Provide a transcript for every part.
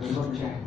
cái mâm chè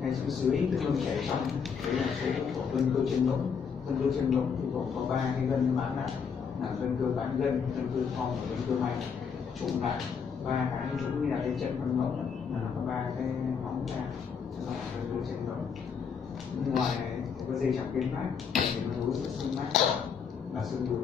ngay xuống dưới cái mâm chảy trong đấy là số của gân cơ chân ngỗng gân cơ chân ngỗng thì gồm có ba cái gân bán nặng là gân cơ bán gân gân cơ thon và gân cơ mày. Trụng lại ba cái giống như là cái trận phân ngỗng là nó có ba cái móng ra là gân cơ chân ngỗng ngoài có dây chẳng bên mát thì nó nối giữa xương mát và xương đùi.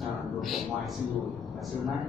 À, đùi ở ngoài xương đùi và xương mát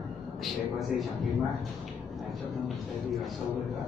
để có dây chẳng bên mát này cho nó sẽ đi vào sâu hơn nữa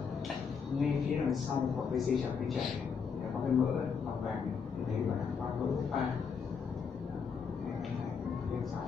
ngay phía đằng sau của cái dây chẳng bên chạy. Này để có cái mỡ màu vàng này. Thì đấy gọi là qua mỡ pha bên sau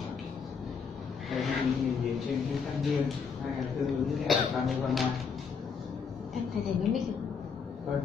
đây mình nhìn, trên cái căn nguyên. Hay là tương ứng với cái panorama Anh thầy thầy nói mic vâng.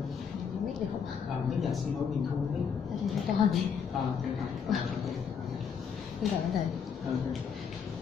Mic được không à, mấy nhà xin lỗi mình không biết Thầy thầy cho con đi. À? À, ok. Xin cảm ơn thầy.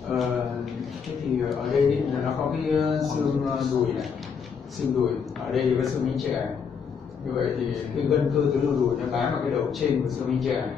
Ờ, thế thì ở đây là nó có cái ờ, xương ờ, đùi này xương đùi. Ở đây thì có xương minh trẻ như vậy thì cái gân cơ tứ đầu đùi nó bám vào cái đầu trên của xương minh trẻ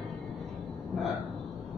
Đó.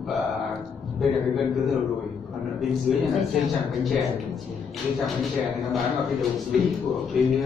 và đây là cái gân cơ tứ đầu đùi. Còn ở bên dưới này là dây chẳng bánh chè dây chẳng bánh chè thì nó bám vào cái đầu dưới của cái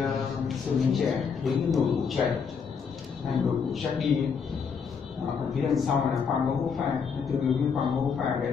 xương minh trẻ với cái nồi củ chảy hay nồi củ chắc đi. Đó, còn phía đằng sau là khoang mẫu hố pha tương ứng với khoang mẫu hố pha đấy.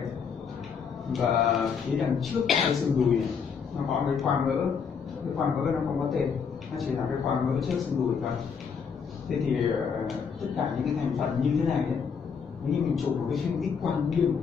Và phía đằng trước cái xương đùi nó có cái khoang mỡ cái khoang mỡ nó không có tên nó chỉ là cái khoang mỡ trước xương đùi thôi. Thế thì ờ, tất cả những cái thành phần như thế này ấy, nếu như mình chụp một cái phim X quang biên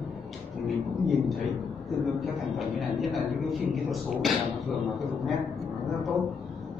thì mình cũng nhìn thấy tương ứng các thành phần như này nhất là những cái phim kỹ thuật số là nó thường là cái vùng nét nó rất tốt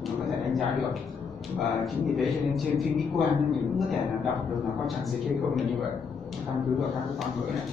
nó có thể đánh giá được. Và chính vì thế cho nên trên phim X quang mình cũng có thể là đọc được là có tràn dịch hay không là như vậy. Căn cứ vào các cái khoang mỡ này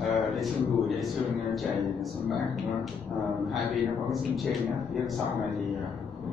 đây xương đùi đây xương chảy xương bát đúng không? Ờ, hai bên nó có cái xương trên nữa phía sau này thì ờ,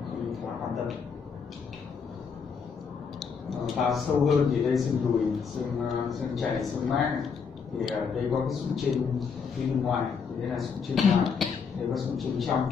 không quá quan tâm. Ờ, vào sâu hơn thì đây xương đùi xương ờ, xương chảy xương mát thì ờ, đây có cái sụn trên bên ngoài thì đây là sụn trên ngoài đây có sụn trên trong.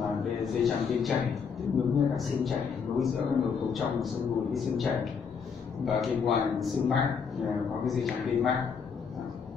Ờ, đây là dây chẳng bên chảy tương ứng với các xương chảy nối giữa cái nồi cầu trong và xương đùi với xương chảy và bên ngoài là xương mát ờ, có cái dây chẳng bên mát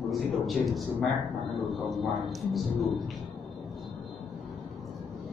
Nối giữa đầu trên của xương mát và cái nồi cầu ngoài của xương đùi.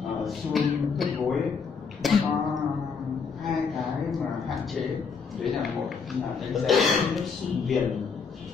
Ờ, xương khớp gối nó có hai cái mà hạn chế. Đấy là một là đánh giá cái lớp sụn viền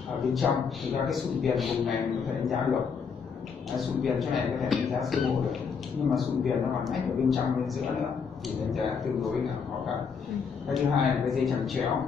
ở bên trong. Thì ra cái sụn viền vùng này mình có thể đánh giá được. À, sụn viền chỗ này có thể đánh giá sơ bộ được. Nhưng mà sụn viền nó còn nách ở bên trong bên giữa nữa thì đánh giá tương đối là khó khăn. Cái thứ hai là cái dây chẳng chéo.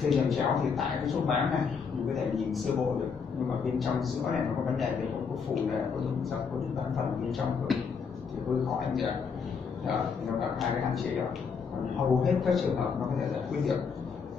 Dây chẳng chéo thì tại cái chỗ bám này mình có thể nhìn sơ bộ được nhưng mà bên trong sữa này nó có vấn đề về có có phù này có dụng dọc có những bán phần bên trong không thì hơi khó anh chị ạ. Đó, thì nó gặp hai cái hạn chế đó. Còn hầu hết các trường hợp nó có thể giải quyết được.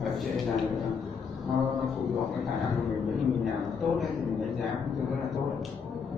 Vậy cho nên là nó, nó phụ thuộc cái khả năng của mình. Nếu như mình làm tốt ấy, thì mình đánh giá cũng tương đối là tốt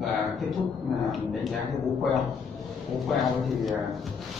và kết thúc là mình đánh giá cái bố queo. Bố queo thì à,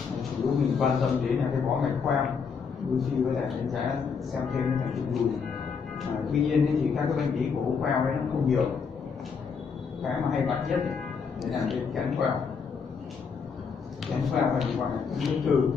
chủ yếu mình quan tâm đến là cái bó mạch queo. Đôi khi có thể đánh giá xem thêm cái thành tích à, tuy nhiên thì các cái bệnh lý của bố queo ấy nó không nhiều. Cái mà hay gặp nhất ấy, làm việc cái kén queo kén queo hay gọi là cái từ.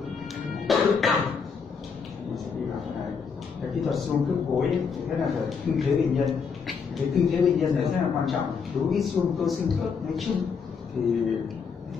Mình sẽ đi vào cái này cái kỹ thuật xương khớp gối thì rất là về tư thế bệnh nhân. Cái tư thế bệnh nhân này rất là quan trọng. Đối với xương cơ xương khớp nói chung thì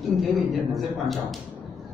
tư thế bệnh nhân là rất quan trọng.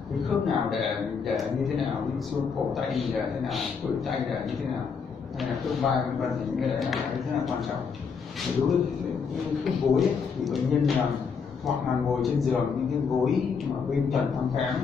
Cái khớp nào để để như thế nào những xương cổ tay để thế nào khuỷu tay để như thế nào? Hay là tương vai vân vân thì những cái đấy là cái rất là quan trọng. Thì đối với cái gối ấy, thì bệnh nhân nằm hoặc là ngồi trên giường những cái gối mà bên trần thăm khám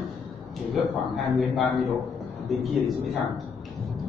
thì gấp khoảng 20 đến 30 độ bên kia thì duỗi thẳng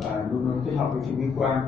và luôn luôn kết hợp với phim vi quan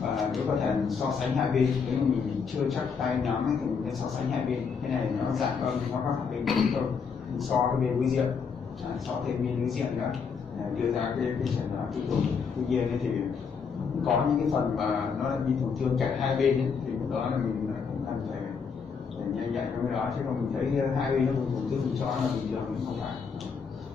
và nếu có thể so sánh hai bên nếu mà mình chưa chắc tay nắm thì mình nên so sánh hai bên. Cái này nó giảm âm nó có hai bên chúng tôi mình so cái bên đối diện. À, so thêm bên đối diện nữa. Đưa ra cái cái chẩn đoán cuối cùng tuy nhiên thì có những cái phần mà nó bị tổn thương cả hai bên ấy, thì lúc đó là mình cũng cần phải phải nhanh nhạy trong cái đó. Chứ còn mình thấy ờ, hai bên nó cũng tổn thương mình cho là bình thường cũng không phải.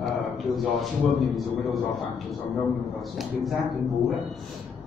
Ờ, à, đầu gió siêu âm thì mình dùng cái đầu gió phẳng đầu gió ngông đầu xuống tuyến giáp tuyến vú đấy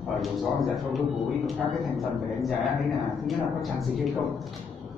và đầu gió giải phẫu gốc vú và các cái thành phần phải đánh giá đấy là thứ nhất là có tràn dịch hay không.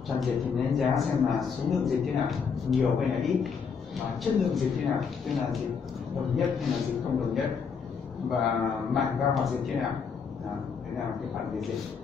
Tràn dịch thì đánh giá xem là số lượng dịch thế nào nhiều hay là ít. Và chất lượng dịch thế nào tức là dịch đồng nhất hay là dịch không đồng nhất và mạng ra hoạt dịch thế nào à, thế nào cái phản về dịch.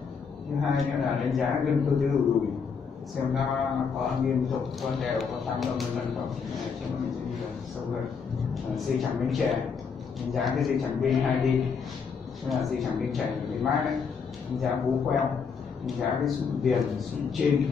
Thứ hai nữa là đánh giá gân cơ tứ đầu đùi xem nó có liên tục có đều có tăng động vân vân không. Chúng mình sẽ đi vào sâu hơn. Ờ, à, dây chẳng bánh chè đánh giá cái dây chẳng bên hai đi tức là dây chẳng bên chè bên mát đấy. Đánh giá bố queo. Đánh giá cái sụn viền sụn trên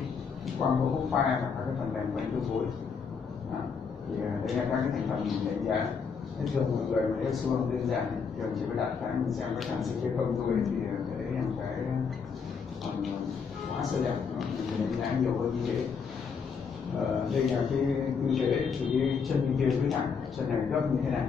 quang bộ hốc pha và các cái phần mềm quanh cơ phối à, thì ờ, đây là các cái thành phần mình đánh giá thế thường mọi người mà ép xương đơn giản thì thường chỉ phải đặt cái mình xem có sản sinh hay không thôi thì ờ, cái đấy là cái còn ờ, quá sơ đẹp mình đánh giá nhiều hơn như thế. Ờ, đây là cái tư thế thì cái chân bên kia với thẳng chân này gấp như thế này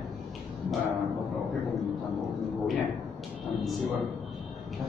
và bộc lộ cái vùng toàn bộ vùng gối này và mình siêu âm.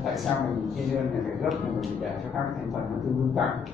Tại sao mình khi đơn này phải gấp là mình để cho các thành phần nó tương đương căng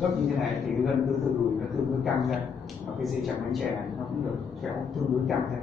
gấp như thế này thì cái gân từ từ đùi nó tương đối căng ra. Và cái dây chẳng bánh chè này nó cũng được kéo tương đối căng ra.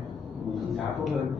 Mình đánh giá tốt hơn.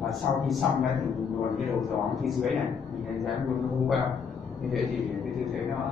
Và sau khi xong đấy thì mình luồn cái đầu gió phía dưới này. Mình đánh giá luôn nó hung vào như thế thì cái tư thế nó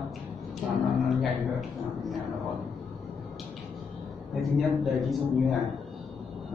nó, nó, nó nhanh hơn. Nó, nó ổn. Cái thứ nhất đây ví dụ như này.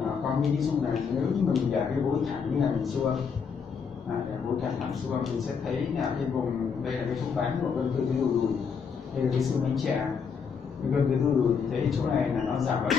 À, còn cái ví dụ này nếu như mà mình để cái gối thẳng như này mình xua à, để gối thẳng thẳng xua mình sẽ thấy là cái vùng đây là cái chỗ bánh của gân cơ tứ đùi đùi đây là cái xương bánh chè cái gân cơ tứ đùi thì thấy chỗ này là nó giảm âm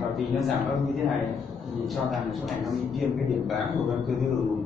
và vì nó giảm âm như thế này thì mình cho rằng chỗ này nó bị viêm cái điểm bám của gân cơ tứ đùi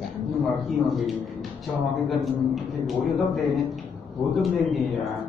dạ. Nhưng mà khi mà mình cho cái gân cái gối nó gấp lên ấy, gối gấp lên thì à,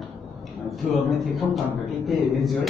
à, thường ấy thì không cần phải cái kê ở bên dưới.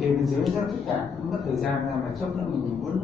Kê bên dưới rất phức tạp mất thời gian ra mà chốc nữa mình muốn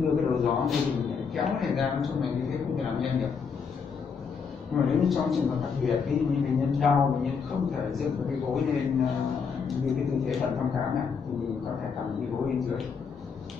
đưa cái đầu gió thì mình kéo cái này ra trong này như thế không thể làm nhanh được nhưng mà nếu như trong trường hợp đặc biệt ví dụ như bệnh nhân đau bệnh nhân không thể dựng được cái gối lên à, như cái tư thế phần thăm khám này thì mình có thể cầm cái gối bên dưới.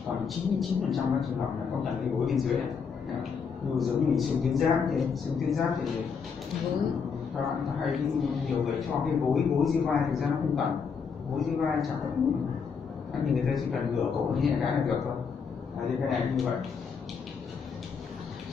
Còn 99 phần trăm các trường hợp là không cần cái gối bên dưới này như giống như mình xương tuyến giáp thì xương tuyến giáp thì gối các bạn hay nhiều người cho cái gối gối dưới vai thực ra nó không cần. Gối dưới vai chẳng có anh nhìn người ta chỉ cần ngửa cổ như cái là được thôi Đấy, thì cái này như vậy.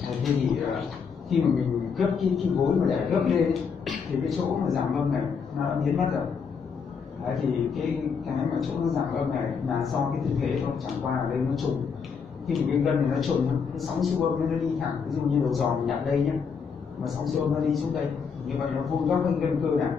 Thế thì ờ, khi mà mình gấp cái, cái gối mà để gấp lên thì cái chỗ mà giảm âm này nó đã biến mất rồi. Đấy, thì cái cái mà chỗ nó giảm âm này là do cái thực thể thôi chẳng qua ở đây nó trùng. Khi mà cái gân này nó trùng nó sóng siêu âm nó đi thẳng. Ví dụ như đầu giò mình nhặt đây nhé mà sóng siêu âm nó đi xuống đây như vậy nó vuông góc cái gân cơ này.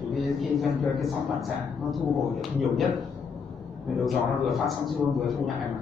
Thì cái, cái gân cơ cái sóng phản xạ nó thu hồi được nhiều nhất. Vì đầu gió nó vừa phát sóng siêu âm vừa thu lại mà.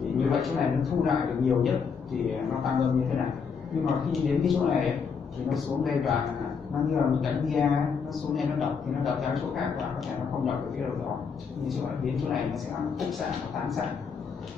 Thì như vậy chỗ này nó thu lại được nhiều nhất thì nó tăng âm như thế này nhưng mà khi đến cái chỗ này thì nó xuống đây và nó như là mình đánh bia nó xuống đây nó đập thì nó đập ra chỗ khác và có thể nó không đập được cái đầu đó. Nhưng chỗ này đến chỗ này nó sẽ khúc xạ nó tán xạ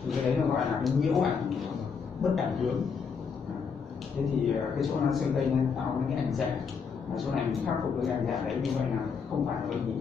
thì cái đấy nó gọi là cái nhiễu ảnh bất đẳng hướng thế thì ờ, cái chỗ nó xương tây nó tạo cái ảnh dạ và chỗ này mình khắc phục được cái ảnh dạng đấy như vậy là không phải là bệnh gì.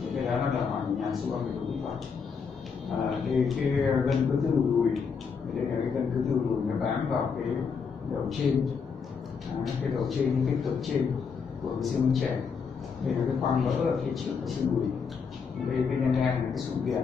Thì cái đó nó đòi hỏi nhà siêu âm về đúng kỹ thuật à, thì cái ờ, gân cơ tư đùi đây là cái gân cơ tư đùi nó bám vào cái đầu trên. À, cái đầu trên cái cực trên của cái xương trẻ. Đây là cái khoang vỡ ở phía trước của xương đùi. Đây bên đen đen là cái sụn viền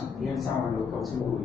à, phía sau là đầu cầu xương đùi.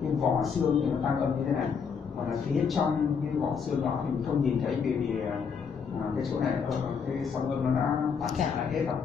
Cái vỏ xương thì nó tăng âm như thế này. Còn là phía trong cái vỏ xương đó thì mình không nhìn thấy vì vì à, cái chỗ này ở cái sóng âm nó đã phản xạ lại hết rồi.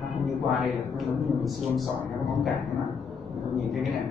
Nó không đi qua đây được nó giống như mình âm sỏi nó có bóng cản thế mà mình không nhìn thấy cái này.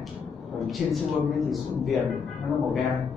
Còn trên ấy thì sụn viền nó có màu đen. à,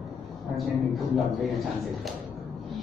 cho nên mình không lầm đây là tràn dịch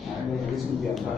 à, đây là cái sụn viền thôi.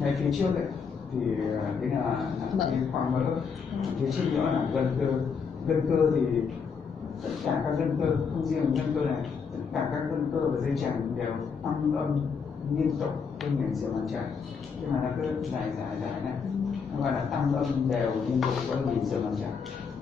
Ngay phía trước ấy thì à, cái là, là cái khoang mỡ. Phía trước nữa là gân cơ. Gân cơ thì tất cả các gân cơ không riêng gân cơ này tất cả các gân cơ và dây chằng đều tăng âm liên tục trên ngành diệu bàn chảy nhưng mà nó cứ dài dài dài này. Nó gọi là tăng âm đều liên tục với ngành diệu bàn chảy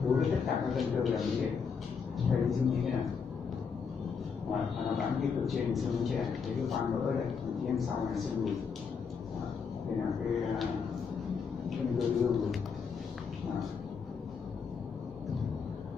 đối với tất cả các gân cơ là như thế. Đây là như thế này và và nó bám cái cửa trên xương trẻ cái cái khoang vỡ đây. Phía sau này xương vâng, đùi đây là cái à, cái cơ đưa đùi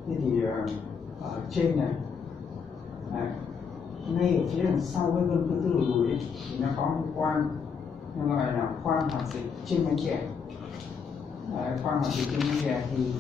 thế thì à, ở trên này. Này ngay ở phía đằng sau cái gân cơ tư đầu đùi ấy, thì nó có một khoang nó gọi là khoang hoạt dịch trên cánh trẻ. Đấy, khoang hoạt dịch trên cánh trẻ thì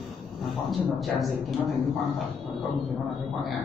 nó có trường hợp tràn dịch thì nó thành cái khoang thật còn không thì nó là cái khoang ảo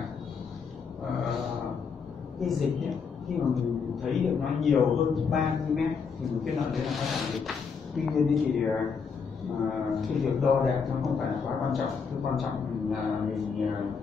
cái dịch ấy, khi mà mình thấy được nó nhiều hơn 3 mm thì mình kết luận đấy là có tràn dịch tuy nhiên thì uh, cái việc đo đạc nó không phải là quá quan trọng. Cái quan trọng là mình uh,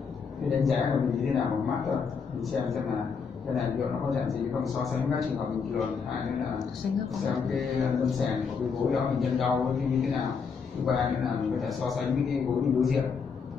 cái đánh giá của mình như thế nào bằng mắt thôi. Mình xem xem là cái này liệu nó có tràn gì không. So sánh với các trường hợp bình thường hai nữa là xem cái lâm sàng của cái gối đó bệnh nhân đau như thế nào. Thứ ba nữa là mình có thể so sánh với cái gối mình đối diện.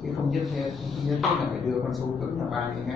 Chứ không nhất thiết không nhất thiết là phải đưa con số cứng là ba mm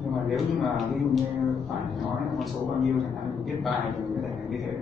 nhưng mà nếu như mà ví dụ như phải nói con số bao nhiêu chẳng hạn mình viết bài thì mình có thể như thế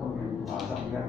không mình mở rộng ra.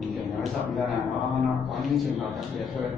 Mình để nói rộng ra là nó, nó có những trường hợp đặc biệt thôi.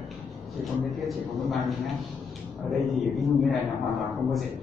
Chứ không nhất thiết chỉ có mỗi ba nhé. Ở đây thì ví dụ như này là hoàn toàn không có dịch.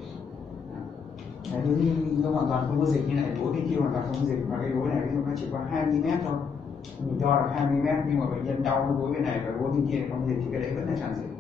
Đấy, nếu như nó hoàn toàn không có dịch như này gối bên kia hoàn toàn không có dịch. Mà cái gối này ví dụ nó chỉ có 20 mét thôi. Mình đo là 20 mét nhưng mà bệnh nhân đau cái gối bên này và gối bên kia không dịch thì cái đấy vẫn là tràn dịch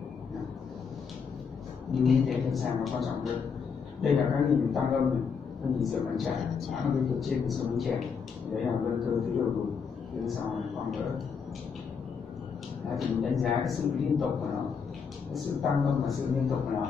nhưng như thế phần sàng nó quan trọng hơn. Đây là các nhìn tăng âm này các nhìn sửa bánh trải các bên cực trên của sửa bánh trẻ. Đấy là vân cơ thứ đầu đùi thứ sau này khoảng nữa đấy, thì mình đánh giá cái sự liên tục của nó cái sự tăng âm và sự liên tục của nó.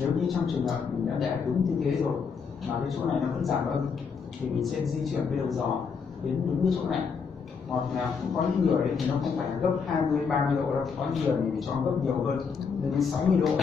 Nếu như trong trường hợp mình đã đẻ đúng tư thế rồi mà cái chỗ này nó vẫn giảm âm thì mình sẽ di chuyển cái đầu gió đến đúng cái chỗ này. Hoặc là cũng có những người thì nó không phải là gấp 20 30 độ đâu có những người thì cho gấp nhiều hơn lên đến 60 độ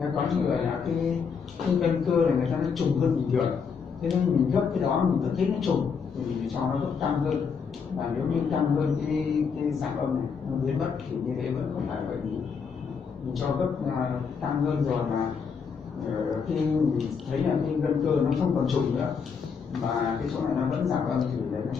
nên có những người là cái cái gân cơ này người ta nó trùng hơn bình thường. Thế nên mình gấp cái đó mình vẫn thấy nó trùng thì mình cho nó gấp tăng hơn. Và nếu như tăng hơn cái cái giảm âm này nó biến mất thì như thế vẫn không phải bởi vì mình cho gấp uh, tăng hơn rồi mà uh, khi mình thấy là cái gân cơ nó không còn trùng nữa. Mà cái chỗ này nó vẫn giảm âm thì đấy là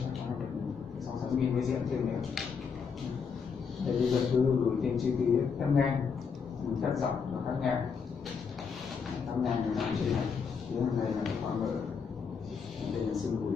sau sáu nghìn mới diện thêm nữa. Đây là cứ đổi tên chi phí cắt ngang mình cắt dọc và cắt ngang cắt ngang là làm trên này. Phía này là khoa mỡ mở đây là xương đùi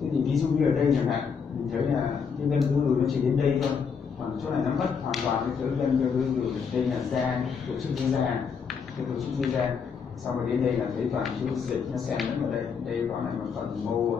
thế thì ví dụ như ở đây chẳng hạn, mình thấy là cái gân xương đùi nó chỉ đến đây thôi. Còn chỗ này nó mất hoàn toàn cái thứ gân xương đùi đây là da tổ chức dưới da cái tổ chức dưới da xong rồi đến đây là thấy toàn chỗ dịch, nó xen lẫn vào đây. Đây có này một phần mô,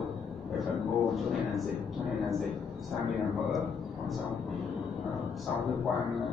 đây phần mô, chỗ này là dịch, chỗ này là dịch. Sang đây là mỡ còn sau ờ, sau cơ quan ờ,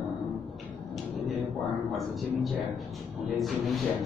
cái đây quan hoạt sự trên miếng chè lên đây trên miếng chè.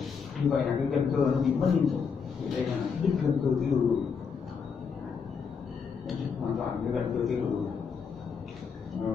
Như vậy là cái gân cơ nó bị mất đi rồi thì đây là đứt gân cơ cái đùi hoàn toàn cái gân cơ cái đùi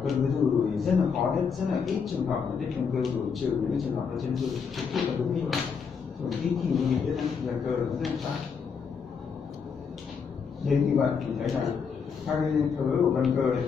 cân cơ đùi đùi rất là khó đứt rất là ít trường hợp là đứt cân cơ đùi trừ những cái trường hợp là chấn thương trực tiếp là đúng như vậy còn ít thì mình biết gân cơ là nó rất là chắc. Nên như vậy thì thấy là các cái thứ của cân cơ này,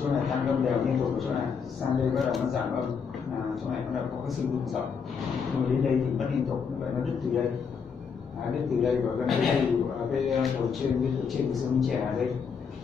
chỗ này tăng âm đều liên tục chỗ này. Sang đây bắt đầu nó giảm âm là chỗ này nó đã có cái sự rung rộng rồi đến đây thì mất liên tục như vậy nó đứt từ đây. À, đứt từ đây và gần đây ở à, cái à, đầu trên cái đầu trên của xương trẻ ở đây.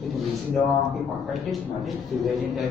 Thế thì mình sẽ đo cái khoảng cách đứt mà đứt từ đây đến đây.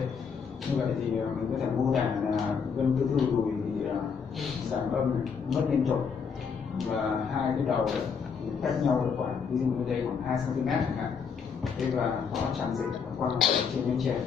Như vậy thì à, mình có thể mô tả là gân cơ thư đùi thì giảm âm này, mất liên tục. Và hai cái đầu thì cách nhau được khoảng ví dụ như đây khoảng 2 cm chẳng hạn. Đây là có tràn dịch và quang trên bên trên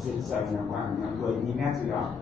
dịch dày là khoảng 10 mm gì đó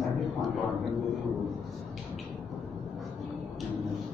giải quyết hoàn toàn cái người thủ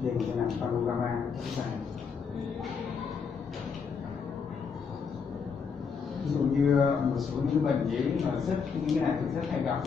đây là làm panorama dài ví dụ như à, một số những bệnh lý mà rất những cái này thì rất hay gặp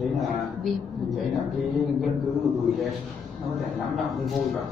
đấy là mình thấy là cái gân cứ đùi đùi đây nó có thể lắng động cái vôi vào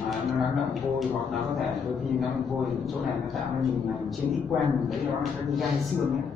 à, nó lắng động vôi hoặc nó có thể đôi khi nó vôi chỗ này nó tạo ra nhìn là trên ít quen mình thấy đó là cái gai xương ấy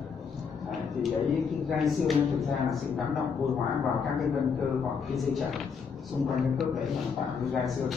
thì đấy cái gai xương thực ra là sự tác động vôi hóa vào các cái gân cơ hoặc cái dây chằng xung quanh cái khớp đấy mà tạo cái gai xương.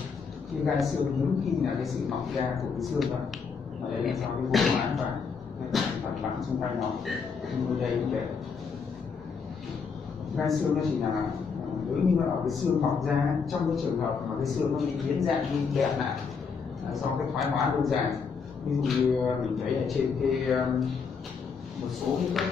Cái gai xương hiếm khi là cái sự mọc ra của cái xương vậy mà đấy là do cái vôi hóa và cái phản lắng xung quanh nó. Như đây cũng vậy gai xương nó chỉ là ờ, nếu như mà ở cái xương mọc ra trong cái trường hợp mà cái xương nó bị biến dạng đi, đẹp lại, là do cái thoái hóa lâu dài. Ví dụ như ờ, mình thấy ở trên cái một số cái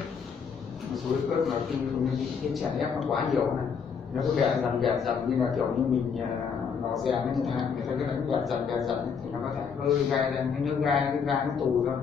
một số khớp mà khi mình cái chèn ép nó quá nhiều này nó có bẹt dần bẹt dần. Nhưng mà kiểu như mình uh, nó rèn với người ta người ta cái đánh bẹt dần bẹt dần thì nó có thể hơi gai lên. Cái nước gai cái gai nó tù thôi.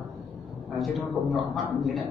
À, chứ nó không nhọn mắt như thế này.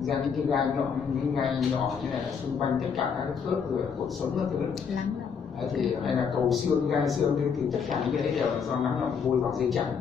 Ra những cái gai nhọn những gai nhỏ như này là xung quanh tất cả các khớp rồi cuộc sống các thứ. Lắng Đấy, thì hay là cầu xương gai xương thì, thì tất cả những cái đấy đều là do nắng động vôi hoặc dây chằng.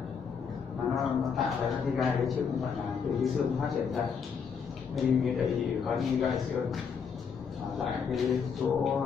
Mà nó, nó tạo ra các cái gai đấy chứ không phải là từ cái xương phát triển ra đây như đây thì có như gai xương ở lại cái chỗ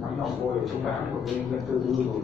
nắng động vôi ở chỗ bảng của cái gân tư rồi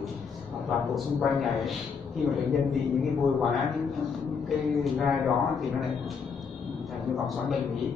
toàn bộ xung quanh này khi mà bệnh nhân bị những cái vôi hóa những, những cái gai đó thì nó lại thành cái vòng xoắn bệnh lý.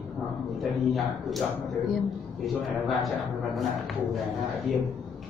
Người ta đi nhận tự động các thứ. Thì chỗ này nó va chạm và nó lại phù này nó lại viêm.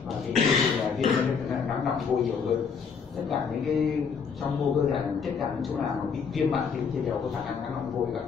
Và cái thì là viêm nó là nắng nọng vô nhiều hơn. Tất cả những cái trong mô cơ thể tất cả những chỗ nào mà bị viêm tính thì đều có khả năng nắng nọng vôi cả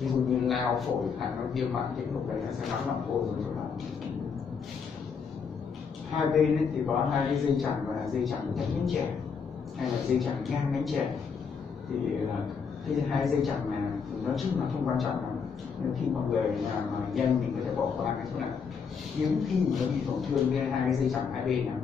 ví dụ như lao phổi khả nó viêm mãn tính lúc đấy nó sẽ nắng nọng phổi rồi chỗ nào hai bên ấy thì có hai cái dây chẳng, gọi là dây chẳng nhánh nhánh trẻ hay là dây chẳng ngang nhánh trẻ thì là cái hai dây chẳng này nói chung là không quan trọng lắm. Nhưng khi mọi người là mà nhân mình có thể bỏ qua cái chỗ này. Hiếm khi mà nó bị tổn thương với hai cái dây chẳng hai bên này.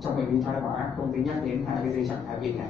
Trong bệnh lý thoái hóa, không tính nhắc đến hai cái dây chẳng hai bên này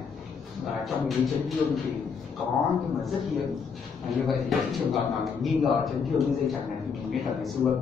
và trong những chấn thương thì có nhưng mà rất hiếm. À, như vậy thì những trường hợp mà mình nghi ngờ chấn thương cái dây chẳng này thì mình biết là phải siêu âm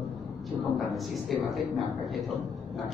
chứ không cần phải systematic làm cái hệ thống. Đấy.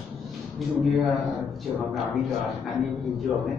ví dụ như uh, trường hợp nào bây giờ hạn như bình thường đấy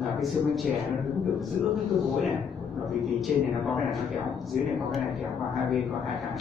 là cái xương bánh chè nó đứng được giữa cái cơ gối này. Bởi vì vì trên này nó có cái này nó kéo dưới này có cái này kéo và hai bên có hai cái.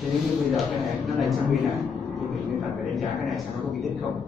Thế nếu như bây giờ cái này nó lệch sang bên này thì mình mới cần phải đánh giá cái này xem nó có bị đứt không.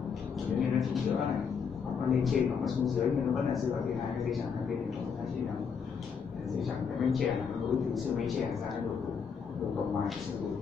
Nếu như nó chỉnh giữa này nó lên trên hoặc nó xuống dưới nhưng nó vẫn là dựa cái hai cái dây chẳng hai bên không phải chỉ là dây chẳng cái bánh chè là nó nối từ xương bánh chè ra cái đùi đầu vòng ngoài xương đùi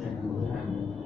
đây là nối hai bên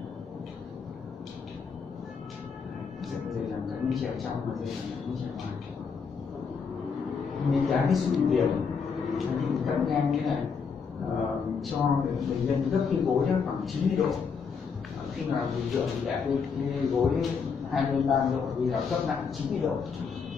dây chẳng cái bánh chè trong và dây chẳng cái bánh chè ngoài. Mình giá cái sự điểm mình cắt ngang như này. Uh, cho bệnh nhân gấp cái gối khoảng 90 độ. Uh, khi mà bình thường thì đã cái gối 20 30 độ bây giờ cấp lại 90 độ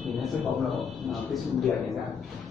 thì nó sẽ bộc lộ cái xung điểm này ra.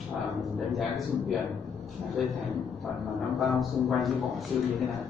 Uh, mình đánh giá cái xung là đây thành phần mà nó bao xung quanh cái vỏ xương như thế này.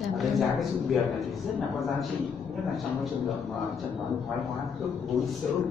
Đánh giá cái sự việc này thì rất là có giá trị nhất là trong cái trường hợp mà chẩn đoán thoái hóa khớp gối sớm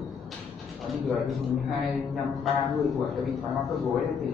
có những người ví dụ hai năm ba mươi tuổi đã bị thoái hóa khớp gối thì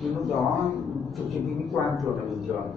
khi lúc đó chụp trên phim quan thường là bình thường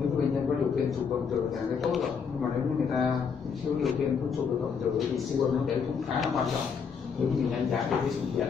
nếu bệnh nhân có điều kiện chụp cộng tử là cái tốt rồi. Nhưng mà nếu như người ta thiếu điều kiện không chụp được cộng tử thì siêu âm lúc đấy cũng khá là quan trọng. Nếu mình đánh giá được cái sự kiện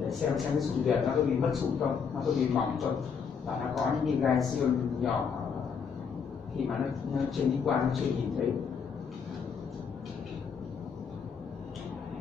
để xem xem cái sự kiện nó có bị mất sụn không nó có bị mỏng không. Và nó có những cái gai siêu nhỏ khi mà nó, nó trên đi qua nó chưa nhìn thấy.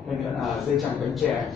Cái nữa là dây chẳng cánh chè.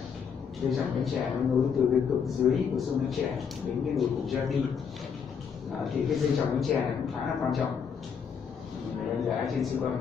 Dây chẳng cánh chè nó nối từ cái cực dưới của xương cánh chè đến cái đùi cục ra đi à, thì cái dây chẳng bánh chè này cũng khá là quan trọng. Để đánh trên siêu âm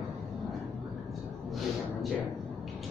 dây chẳng bánh chè.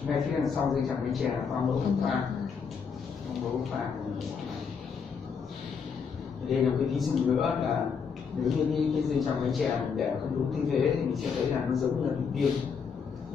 Ngay phía đằng sau dây chẳng bánh chè là khoang mẫu pha khoang. Mẫu pha đây là cái ví dụ nữa là nếu như cái, cái dây chẳng bánh chè mình để không đúng tư thế thì mình sẽ thấy là nó giống là bị viêm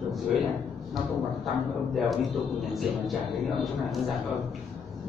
ở dưới này nó không bằng tăng âm đều liên tục mình nhận diện mà chả cái âm chỗ này nó giảm âm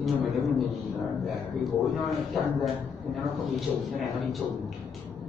nhưng mà nếu mà mình à, để cái gối nó căng ra thì nó không bị trùng cái này nó bị trùng.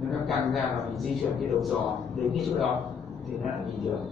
Nếu nó căng ra và mình di chuyển cái đầu giò đến cái chỗ đó thì nó lại bình thường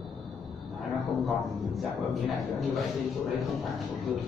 Đấy, nó không còn giảm âm như này nữa. Như vậy thì chỗ đấy không phải là tổn thương.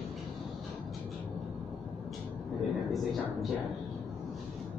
Đây là cái dây chẳng của trẻ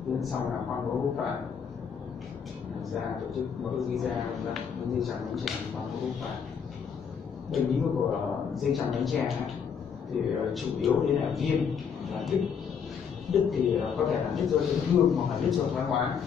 bên sau là khoang mẫu phải. Ra tổ chức mẫu di ra là dây chẳng của trẻ khoang mẫu phải. Bệnh lý của dây chẳng bánh chè thì ờ, chủ yếu đấy là viêm và đứt. Đứt thì ờ, có thể là đứt do chấn thương hoặc là đứt do thoái hóa.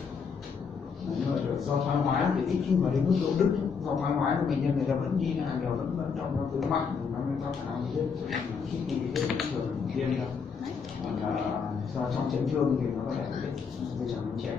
Nhưng mà do thoái hóa thì ít khi mà đến mức độ đứt. Do thoái hóa thì bệnh nhân người ta vẫn đi lại đều vẫn vận động nó cứ mạnh nó mới có khả năng đứt. Khi bị đứt thường viêm đâu còn là do trong chấn thương thì nó có thể đứt dây chẳng bánh trẻ.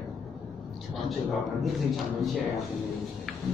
Còn trường hợp là đứt dây chẳng bánh trẻ thì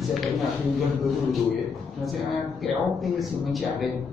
sẽ thấy là khi gân cứ đùi đùi ấy, nó sẽ kéo cái xương bánh trẻ lên.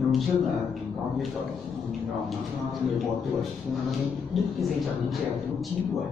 Năm trước là có cái cậu nhỏ nó 11 tuổi, nhưng mà nó bị đứt cái dây chẳng bánh chè từ lúc 9 tuổi.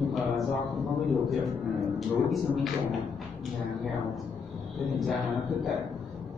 Nhưng mà do không có cái điều kiện nối cái xương bánh chèo này, nhà nghèo, thế thành ra nó khuyết tật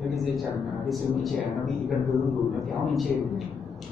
thế cái dây chẳng à, cái xương bánh chèo nó bị gân cơ đùi, nó kéo lên trên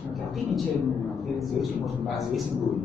nó kéo tít lên trên cái dưới chỉ một phần ba dưới xương đùi.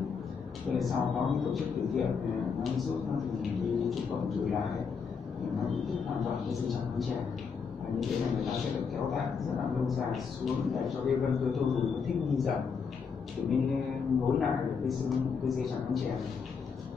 Cho nên sau có những tổ chức từ thiện à, nó giúp nó thì đi chụp cộng rồi lại nó bị đứt hoàn toàn cái dây chẳng bánh chèo như thế này người ta sẽ được kéo tạng giai đoạn lâu dài xuống. Để cho cái gân cơ tô dùng nó thích nghi dần. Thì mới nối lại được cái xương, cái dây chẳng bánh chè.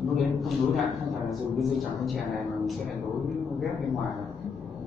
Lúc đấy không nối lại, không phải là dùng cái dây chẳng bánh chè này mà mình sẽ phải nối ghép bên ngoài.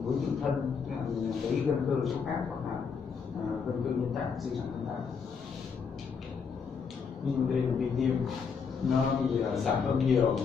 Nối tự thân lấy gân cơ chỗ khác hoặc là à, gân cơ nhân tạo, dây chẳng nhân tạo. Nhưng đây là bị viêm. Nó bị à, giảm âm nhiều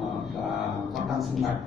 à, và có tăng sinh mạch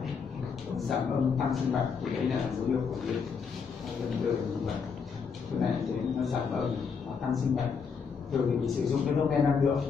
giảm âm tăng sinh mạch thì đấy là dấu hiệu của viêm gần cơ như vậy cái này thì nó giảm âm và tăng sinh mạch thường thì mình sử dụng cái men năng lượng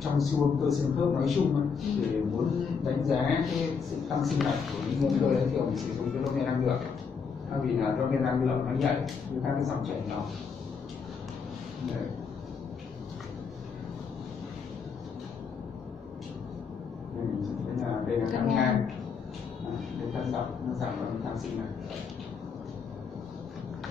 trong siêu âm cơ xương khớp nói chung để muốn đánh giá cái sự tăng sinh mạch của những nhân cơ đấy thì mình sử dụng cái men năng lượng. Thay vì là men năng lượng nó nhảy như các cái dòng chảy nhỏ. Đấy. Đây đây là cắt ngang để tăng đây tăng nó giảm vào tăng sinh này.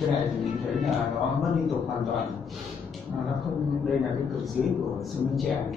cái này thì mình thấy là nó mất liên tục hoàn toàn. À, nó không đây là cái cực dưới của xương minh chè này.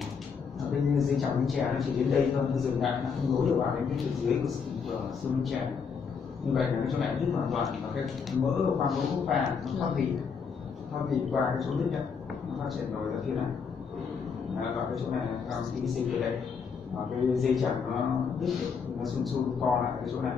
à, cái dây chằng minh chè nó chỉ đến đây thôi nó dừng lại nó không nối được vào đến cái cực dưới của, của xương minh chè như vậy là cái chỗ này đứt hoàn toàn và cái mỡ ở khoang mỡ quốc vàng nó thoát vị thoát vị qua cái chỗ đứt đấy nó phát triển rồi ra phía này. À, và cái chỗ này là cái sinh từ đây. Và cái dây chẳng nó đứt được, sun sun to lại cái chỗ này.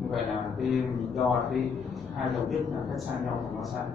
Như vậy là cái mình đo là cái hai đầu đứt là cách xa nhau của nó xa.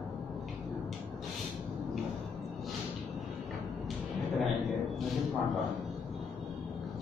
Cái này thì nó đứt hoàn toàn.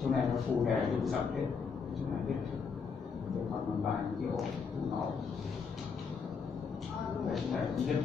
Chỗ này nó phù nề đủ rộng hết. Chỗ này đứt. Để còn một vài cái ổ nó. Cái này cũng đứt.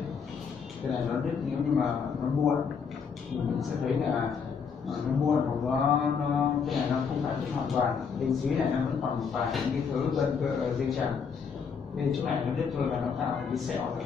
Cái này nó đứt nếu như mà nó muộn thì mình sẽ thấy là nó muộn hoặc nó nó cái này nó không phải là hoàn toàn bên dưới này nó vẫn còn một vài những cái thứ gân cơ dây chằng nên chỗ này nó đứt thôi là nó tạo thành cái sẹo rồi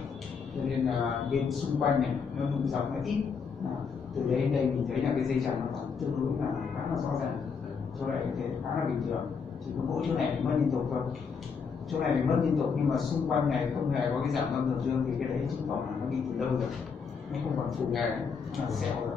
cho nên là bên xung quanh này nó nung dọc nó ít à, từ đây đến đây mình thấy là cái dây chằng nó còn tương đối là khá là rõ ràng chỗ này thì khá là bình thường chỉ có mỗi chỗ này mình mất liên tục thôi chỗ này mình mất liên tục nhưng mà xung quanh này không hề có cái giảm âm tổn thương thì cái đấy chứng tỏ là nó bị từ lâu rồi nó không còn phù nghề là sẹo rồi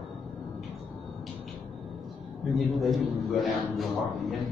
đương nhiên lúc đấy thì mình vừa làm vừa hỏi bệnh nhân.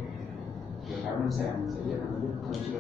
Vừa khám lâm sàng sẽ biết là nó biết không chưa.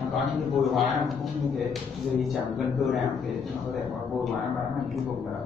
Nó có những cái vôi hóa nó cũng như thế. Dây chẳng gân cơ nào thì nó có thể có vôi hóa và vào cuối cùng là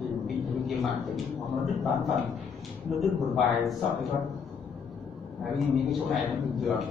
thì bị những viêm mãn tính, hoặc nó đứt bán phần. Nó đứt một vài sợi thôi. Đấy vì những cái chỗ này nó bình thường.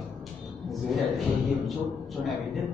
Dưới này hơi viêm một chút, chỗ này bị đứt.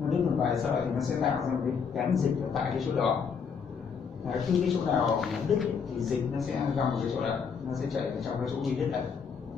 Nó đứt một vài sợi thì nó sẽ tạo ra một cái gắn dịch ở tại cái chỗ đó. Đấy, khi cái chỗ nào nó đứt ấy, thì dịch nó sẽ găm vào cái chỗ đó nó sẽ chạy vào trong cái chỗ bị đứt đấy.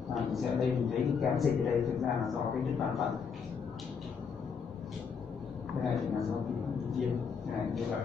À, mình sẽ đây mình thấy cái kém dịch ở đây thực ra là do cái đứt bàn phận cái này thì là do cái viêm. Cái này như vậy.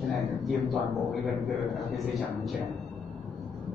Cái này là viêm toàn bộ cái gần cơ à, cái dây chẳng trẻ.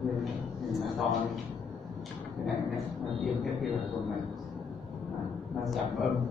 Viêm thì là to lên cái này nhé nó viêm cái kia là vùng này. À, nó giảm âm.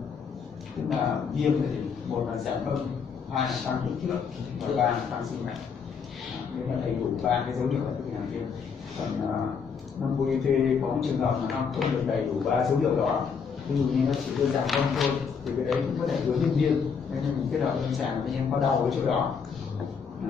Tức là viêm thì một là giảm âm hai là tăng kích thước và ba là tăng sinh mạch À, nếu mà đầy đủ ba cái dấu hiệu là thì là viêm còn uh, năm UIT có một trường hợp mà nó không được đầy đủ ba dấu hiệu đó. Ví dụ như nó chỉ đơn giản không thôi thì cái đấy cũng có thể hướng đến viêm nên mình kết hợp lâm sàng bệnh nhân có đau ở chỗ đó.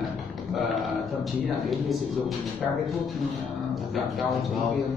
À, và thậm chí là nếu như sử dụng các cái thuốc uh, giảm đau chống viêm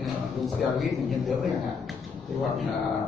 uh, steroid thì nhân đỡ chẳng hạn. Thế hoặc là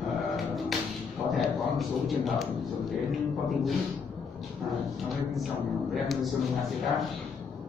uh, có thể có một số trường hợp dùng đến corticoid à, nó với cái dòng prednisolone acetat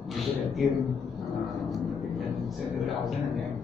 mình có thể tiêm bệnh nhân sẽ đỡ đau rất là nhanh.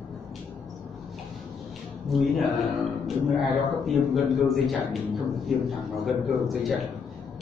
Lưu ý là nếu như ai đó có tiêm gân cơ dây chằng thì mình không được tiêm thẳng vào gân cơ dây chằng.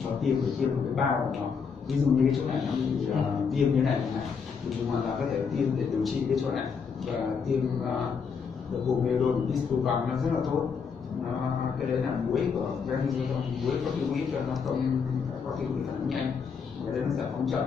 Mà tiêm phải tiêm một cái bao của nó ví dụ như cái chỗ này nó bị uh, viêm như này hạn thì mình hoàn toàn có thể tiêm để điều trị cái chỗ này. Và tiêm uh, được gồm medon discovan nó rất là tốt. Nó cái đấy là muối của cái muối có tiêu huyết cho nó không có thể bị phản ứng nhanh. Và đấy nó sẽ phóng chậm.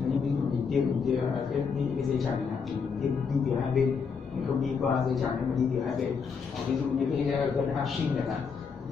Nếu như ví dụ mình tiêm mình tiêm cái bị cái dây chằng này thì mình tiêm đi từ hai bên. Mình không đi qua dây chằng nhưng mà đi từ hai bên. Hoặc ví dụ như cái à, gân Hashim này này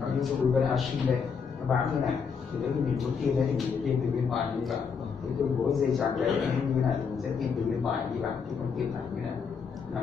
nó ví dụ gân Hashim đây, nó bám như này. Thì nếu như mình muốn tiêm đấy thì mình tiêm từ bên ngoài như vậy thế tôi gối dây chằng đấy như này thì mình sẽ tiêm từ bên ngoài như vậy chứ không tiêm thẳng như này. Đó.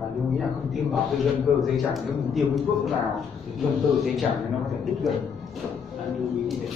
và lưu ý là không tiêm vào cái gân cơ dây chằng. Nếu mình tiêm cái thuốc vào thì gân cơ dây chằng thì nó có thể đứt gần lưu ý như thế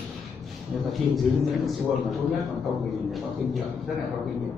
nếu mà tiêm dưới hướng dẫn của siêu âm là tốt nhất còn không thì mình phải có kinh nghiệm rất là có kinh nghiệm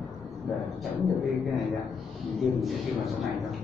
để tránh được cái, cái này ra. Mình tiêm mình sẽ tiêm vào chỗ này thôi.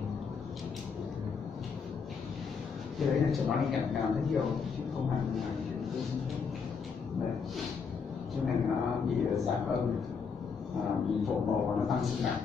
Cái đấy là chẩn đoán hình ảnh nào rất nhiều chứ không hẳn là đấy. Chỗ này nó bị giảm âm à, bị phổ màu và nó tăng sinh nặng.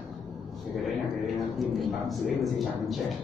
Thì cái đấy là cái nhìn điểm bám dưới và dây chẳng bên trẻ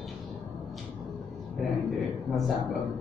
cái này để nó giảm âm.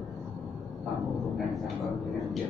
Toàn bộ vùng này giảm âm cái này tiêm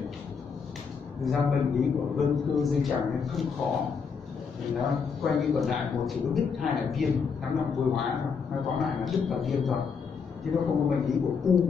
thực ra bệnh lý của gân cơ dây chẳng nên không khó. Thì nó quay như còn lại một chỉ có đứt hai là viêm lắm là vôi hóa thôi. Nó tóm lại là đứt và viêm rồi. Chứ nó không có bệnh lý của u.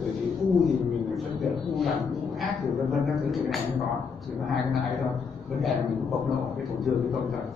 Rồi thì u thì mình phải phân biệt u lành u ác rồi vân vân các thứ thì cái này không có. Chỉ có hai cái này thôi. Vấn đề là mình cũng bộc lộ cái tổn thương cái không cần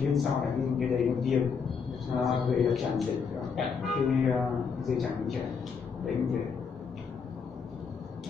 viêm sau này cái, cái đây nó viêm. Về chẳng dịch cạnh cái dây chẳng miếng chè đấy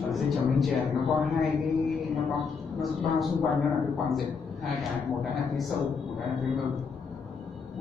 Ờ, ở dây chẳng miếng chè nó có hai cái nó có nó bao xung quanh nó là cái quang dịch. Hai cái một cái là phía sâu một cái là phía ngực.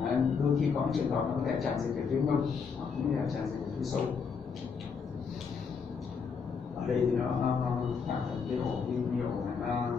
Đấy, đôi khi có trường hợp nó có thể tràn dịch ở phía ngực hoặc cũng như là tràn dịch ở phía sâu ở đây thì nó ờ, tạo thành cái ổ vi nhiều nó à,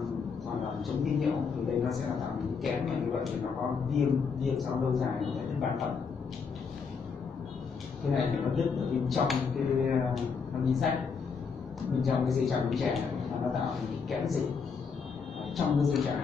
hoàn toàn chống viêm nhiễu thì đây nó sẽ là tạo những kén mà như vậy thì nó có viêm viêm sau lâu dài nó sẽ đứt bản phận cái này thì nó đứt ở bên trong cái ờ, nó bị rách bên trong cái dây chằng trẻ là nó tạo thành kẽm dịch trong cái dây chằng.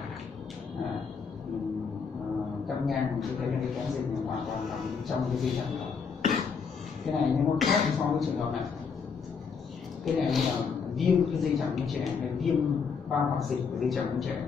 À, cắt à, ngang mình sẽ thấy là cái kẽm dịch này hoàn toàn nằm trong cái dây chằng đó. Cái này nó khác so với trường hợp này cái này là viêm cái dây chằng của trẻ hay viêm bao hoạt dịch của dây chằng của trẻ.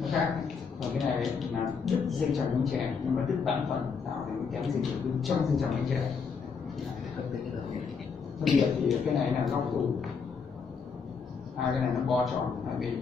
Nó khác còn cái này là đứt dây chằng của trẻ nhưng mà đứt bản phần tạo thành cái kẽm dịch ở bên trong dây chẳng trẻ phân biệt thì cái này là góc tủ. Hai cái này nó bo tròn hai bên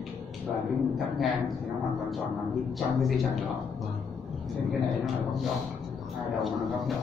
và cái mình cắt ngang thì nó hoàn toàn tròn nằm bên trong cái dây chẳng đó. Nên cái này nó là góc nhỏ. Hai đầu nó là góc nhỏ.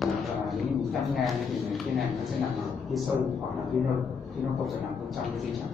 Và nếu mình cắt ngang thì cái này nó sẽ nằm ở phía sâu hoặc là phía ngực chứ nó không phải nằm bên trong cái dây chẳng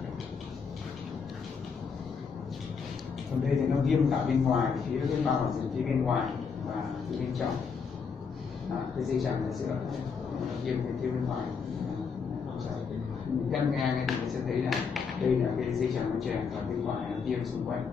còn đây thì nó viêm cả bên ngoài phía bên bao dịch phía bên ngoài và phía bên trong à, cái dây chẳng ở giữa viêm bên tiêu bên ngoài. Mình cắt ngang thì mình sẽ thấy là đây là cái dây chẳng của chèn và bên ngoài là viêm xung quanh.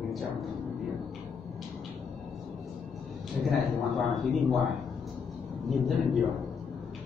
Bên trong là viêm. Cái này thì hoàn toàn là phía bên ngoài. Nhìn rất là nhiều.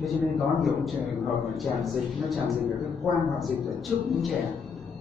Thế cho nên có nhiều trường hợp mà tràn dịch. Nó tràn dịch ở cái quang hoặc dịch ở trước miếng chè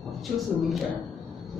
hoặc trước xương miếng chè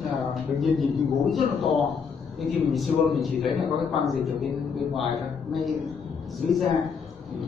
là bệnh nhân nhìn cái gối rất là to. Nhưng khi mình siêu âm mình chỉ thấy là có cái quang dịch ở bên bên ngoài thôi. Ngay dưới da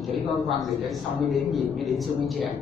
thấy có quan quang đấy xong mới đến nhìn mới đến xương miếng trẻ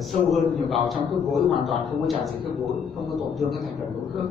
sâu hơn nhiều vào trong khớp gối hoàn toàn không có tràn dịch khớp gối không có tổn thương các thành phần gối khớp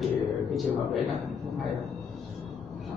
thì cái trường hợp đấy là không hay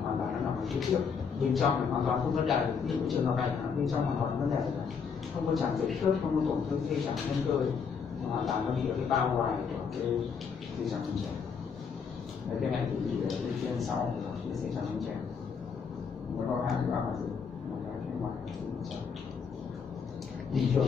hoàn toàn nó nằm ở phía trước bên trong thì hoàn toàn không vấn đề như cái trường hợp này bên trong hoàn toàn vấn đề không có tràn dịch khớp không có tổn thương dây chẳng nhân cơ hoàn toàn nó bị ở cái bao ngoài của cái dây chẳng trẻ đấy cái này thì bị bên trên sau của cái dây chẳng trẻ nó A hai cái bao hòa dịch một cái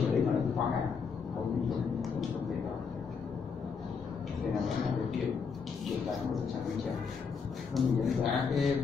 cái đó chẳng trẻ giá cái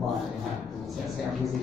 ngoài này sẽ xem cái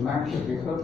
mát cái khớp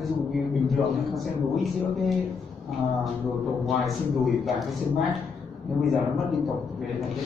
ví dụ như bình thường nó sẽ nối giữa cái đồ tổ ngoài xương đùi và cái xương mát nhưng bây giờ nó mất liên tục về cái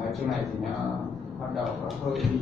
ở chỗ này thì nó bắt đầu có hơi bị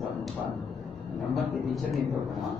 dần một phần, nó mất cái tính chất liên tục của nó.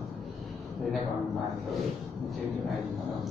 Đây này còn vài tới trên chỗ này thì nó đồng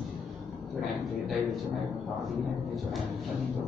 chỗ này thì đây là chỗ này còn có tí này cái chỗ này vẫn liên tục.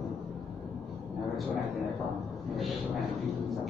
Này cái chỗ này thì lại còn nhưng cái chỗ này thì cũng dần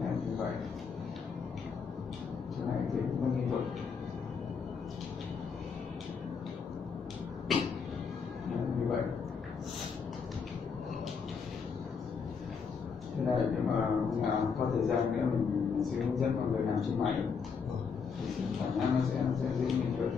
này như vậy. Chỗ này thì vẫn liên tục như vậy thế này để mà là có thời gian nữa mình sẽ hướng dẫn mọi người làm trên máy. Khả năng nó sẽ sẽ dễ nhìn được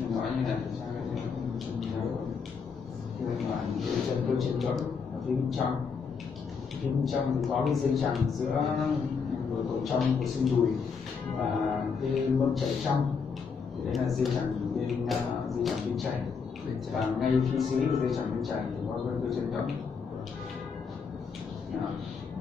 mình nói như này thì sao cái này không nhớ. Rồi cái cái chân tôi chân gẫm ở phía bên trong phía bên trong thì có cái dây chằng giữa đồ cổ trong của xương đùi và cái mâm chảy trong thì đấy là dây chằng bên uh, dây chằng bên chảy. Và ngay phía dưới dây chằng bên chảy thì có cái cơ chân động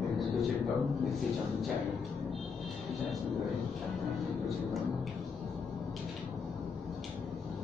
để đây là đôi chân để khi chằng bên chảy chạy xuống dưới, chẳng hạn thì tôi chân cấm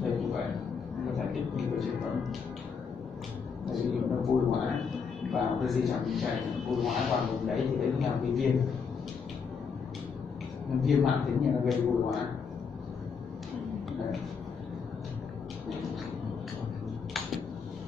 đây như vậy, nó giải thích như đôi chân gẫm ví dụ nó vui hóa vào cái dây chẳng chạy, vui hóa vào vùng đấy thì đấy là cái viêm nó viêm mạng tính là nó gây vui hóa đấy.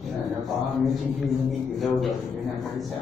cái là nó có những chi phí nó bị từ lâu rồi thì cái này nó sẽ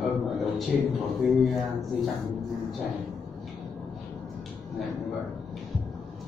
âm ở đầu trên của cái à, dây chẳng trẻ. Này, như vậy.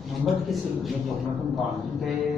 Nó mất cái sự liên tục, nó không còn những cái,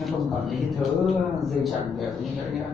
nó không còn những cái thứ dây chẳng kiểu như vậy nữa.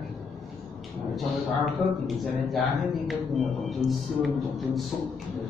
Ở trong cái thoái hóa khớp thì mình sẽ đánh giá hết những cái như là tổn thương xương tổn thương sụn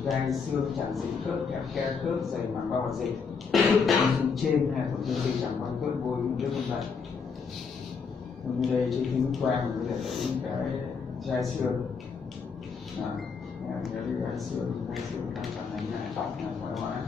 gai xương tràn dịch khớp kẹp ke khớp dày màng bao hoạt dịch tổn thương trên hay tổn thương dây chẳng quanh khớp vô những cái vân vân. Như đây trên kính quang mình có thể thấy cái gai xương. Dạ. Dạ, nhớ cái xương gai xương đang phản ánh là trọng là thoái hóa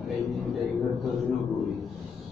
ở đây đây gân cơ dưới đầu đùi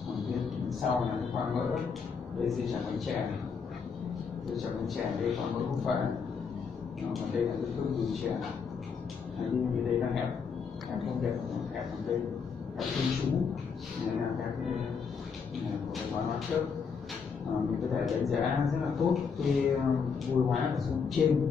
còn phía sau là cái khoang mỡ. Đây dây chẳng bánh chè dây chẳng bánh chè đây khoang mỡ không phải. Còn đây là cái khớp đùi chè. Nhưng như đây đang hẹp. Hẹp không đẹp hẹp ở đây. Hẹp không chú. Này là các cái của cái thoái hóa khớp à, ờ, mình có thể đánh giá rất là tốt cái ờ, vui hóa ở xuống trên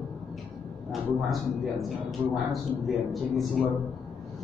à, vui hóa xương viền vui hóa của xương viền trên cái siêu âm.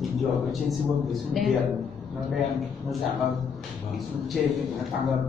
Bình thường ở trên siêu âm cái xương viền nó đen nó giảm âm. Xương trên thì nó tăng âm.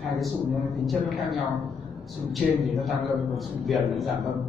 Hai cái sụn tính chất nó khác nhau. Sụn trên thì nó tăng âm còn sụn viền nó giảm âm.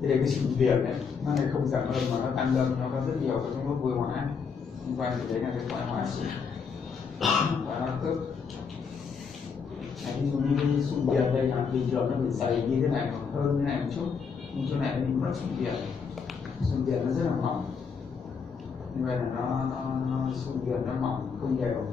Thì đây cái sụn viền này nó này không giảm âm mà nó tăng âm. Nó có rất nhiều cái mức vui hóa xung quanh thì đấy là cái thoái hóa sụn thoái hóa khớp Dụ như sụn viền đây là bình thường nó bị dày như thế này còn hơn thế này một chút. Nhưng chỗ này bị mất sụn viền sụn viền nó rất là mỏng. Như vậy là nó nó, nó sụn viền nó mỏng không đều.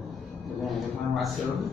Thế này nó thoái hóa sớm.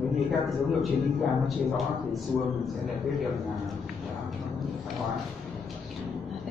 Nếu như các dấu hiệu trên đi ca nó chưa rõ thì âm mình sẽ giải quyết được là đã thoái hóa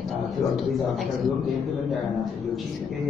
và thường bây giờ người ta hướng đến cái vấn đề là phải điều trị cái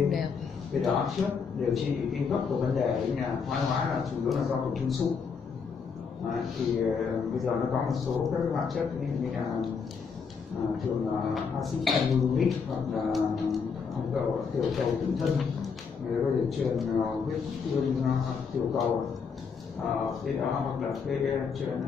cái đó trước điều trị cái gốc của vấn đề là thoái hóa là chủ yếu là do tổn thương sụn à, thì uh, bây giờ nó có một số các hoạt chất như là uh, thường là axit hyaluronic hoặc là à, hồng cầu tiểu cầu tự thân. Người ta có thể truyền ờ, huyết tương ờ, tiểu cầu cái đó hoặc là cái truyền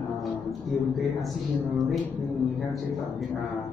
tiêm cái axit hyaluronic như các chế tạo như là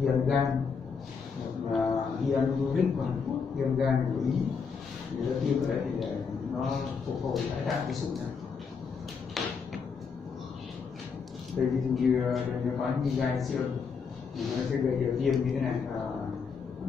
hiền gan và hyaluronic của Hàn Quốc. Viêm gan của Ý. Người ta tiêm cái đấy để nó phục hồi tái tạo cái sụn này. Đây ví dụ như nếu có những gai xương thì nó sẽ gây viêm như thế này, và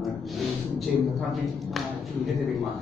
ờ, cái sụn trên nó thoát đi nó chui hết ra bên ngoài.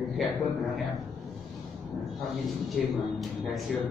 Cái khe khớp nó hẹp. Thoát đi sụn trên mà gai xương.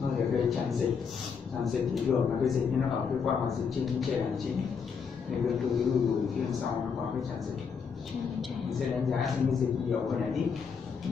Nó sẽ gây tràn dịch. Tràn dịch thì thường là cái dịch như nó ở cái qua hoạt dịch trên chè là chính. Thì gần từ cái lùi đùi phía sau nó có cái tràn dịch. Mình sẽ đánh giá xem cái dịch nhiều hơn là ít.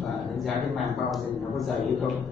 Và đánh giá cái màng bao dịch nó có dày hay không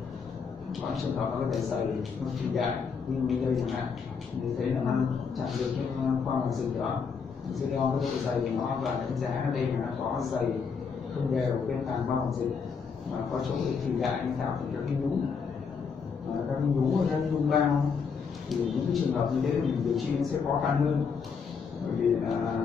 có trường hợp nó có thể dày nó chỉ dạng như như đây chẳng hạn như thấy là nó chặn được cái ờ, khoang hoạt dịch đó. Mình sẽ đo cái độ dày của nó và đánh giá ở đây là nó có dày không đều bên tàn bao hoạt dịch mà có chỗ thì đại như thành các cái nhú. Các cái nhú các nhung bao thì những cái trường hợp như thế mình điều trị nó sẽ khó khăn hơn. Bởi vì là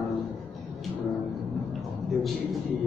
uh, điều trị thì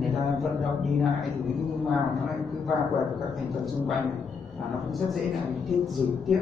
người ta vận động đi lại thì những cái nhung nó lại cứ va quẹt vào các thành phần xung quanh và nó cũng rất dễ lại tiết dịch tiết.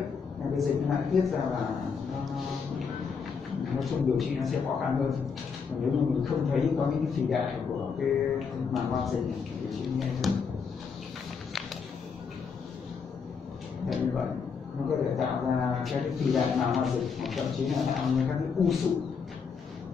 Cái dịch nó lại tiết ra là nó, nói chung điều trị nó sẽ khó khăn hơn. Và nếu mà mình không thấy có những cái phì đại của cái màng bao dịch thì điều trị nhanh hơn. Là như vậy. Nó có thể tạo ra các cái phì đại màng mà dịch hoặc thậm chí là tạo ra các cái u sụn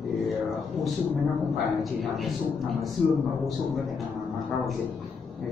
thì uh, u sụn nó không phải là chỉ là cái sụn nằm ở xương mà u sụn có thể là màng bao dịch.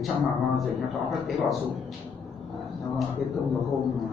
Trong màng bao dịch nó có các tế bào sụn nó cái công nó gồm mà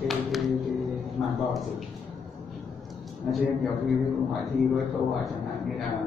cái, cái, cái, cái bò bao dịch cho nên nhiều khi hỏi thi với câu hỏi chẳng hạn như là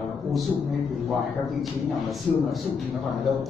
uh, u sụn ấy thì ngoài các vị trí nào mà xương ở sụn thì nó còn ở đâu?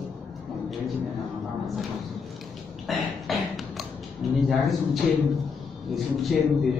Thế chính là nào bao dịch mình đánh giá cái sụn trên thì sụn trên thì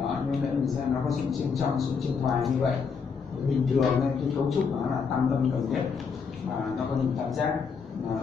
nó như nãy mình xem nó có sụn trên trong sụn trên ngoài như vậy. Bình thường nên cái cấu trúc nó là tam âm đồng nhất và nó có hình tam giác mà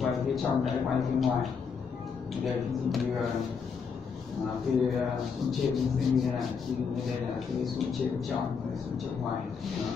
quay phía trong đấy quay phía ngoài. Đây ví dụ như uh, cái sụn trên như thế này thì đây là cái sụn trên trong và sụn trên ngoài. Đó.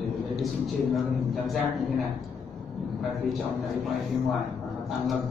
để lấy cái sụn trên nó hình tam giác như thế này. Quay phía trong đấy quay phía ngoài và nó tăng âm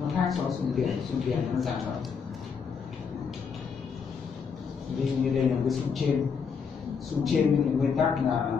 nó khác so với sụn viền sụn nó giảm âm vì như đây là cái sụn trên. Sụn trên thì nguyên tắc là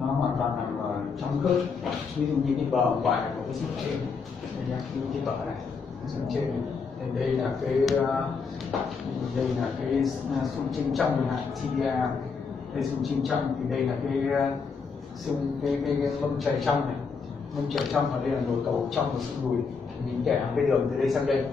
nó hoàn toàn nằm ở trong khớp ví dụ như cái bờ ngoài của cái xương trên đây nhá như cái bờ này xương trên thì đây là cái uh, đây là cái uh, xương trên trong chẳng hạn tibia đây xương trên trong thì đây là cái uh, xương cái cái, cái mông trời trong này. Mông trời trong và đây là nồi cầu trong của xương đùi. Mình kẻ cái đường từ đây sang đây.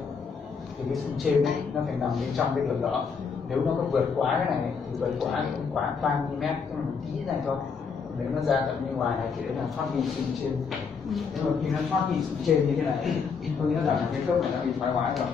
Thì cái xương trên này nó phải nằm bên trong cái đường đó. Nếu nó có vượt quá cái này thì vượt quá thì cũng quá 3 mm một tí này thôi nếu nó ra tận bên ngoài này thì đấy là thoát vị sinh trên. Nhưng mà khi nó thoát vị sinh trên như thế này, có nghĩa là cái khớp này đã bị thoái hóa rồi.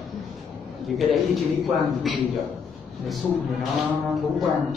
Thì cái đấy thì trên lý quan thì gì được để xung thì nó thấu quan.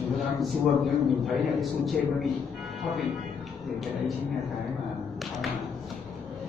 Mình làm siêu âm nhưng mình thấy là cái xung trên nó bị thoát vị, thì cái đấy chính là cái mà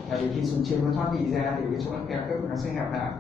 tại vì khi xung trên nó thoát vị ra thì cái chỗ kẹp khớp nó sẽ hẹp lại.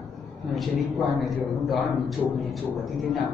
Nhưng trên lý quan này thường lúc đó là mình chụp thì chụp ở tư thế nào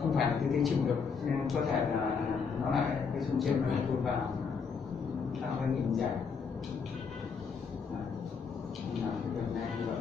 không phải là tư thế chịu được, nên có thể là nó lại cái xung trên nó tôi vào tạo ra hình giải là cái đường này như vậy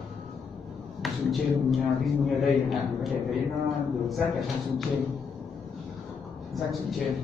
xung trên à, ví dụ như ở đây chẳng hạn có thể thấy nó được rách ở trong xung trên. Rách xung trên.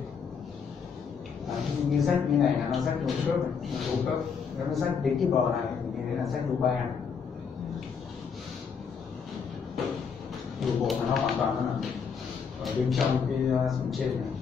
À, ví dụ như rách như này là nó rách đầu khớp này nó đầu khớp. Nếu nó rách đến cái bờ này thì đấy là rách đầu ba. Đầu bộ nó hoàn toàn nó nằm ở bên trong cái à, xung trên này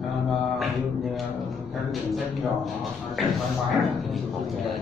nó, ví dụ như ờ, các cái đường rách nhỏ nó sẽ thoái hóa thì không thể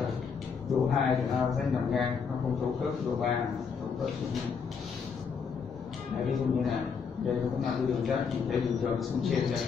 độ hai thì nó sẽ nằm ngang nó không thấu khớp độ ba thấu khớp xuống Đấy, ví dụ như này đây nó cũng là cái đường rách nhìn thấy bình thường xuống trên đây.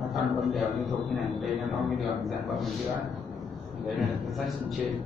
Nó phân bấm đều liên tục như này đây nó có cái đường dạng bậc ở giữa đấy là cái rách xuống trên.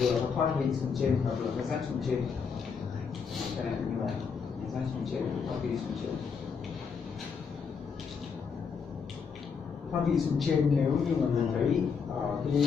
Vừa nó thoát lên xuống trên và vừa cái rách xuống trên. Cái này như vậy rách xuống trên thoát đi xuống trên. Thoát vị xuống trên nếu như mà mình thấy ở cái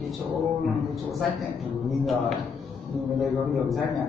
cái chỗ cái chỗ rách này thì mình nghi ngờ nhưng bên đây có cái đường rách này.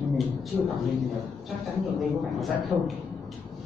Nhưng mình chưa khẳng định được chắc chắn đường đây có phải là rách không.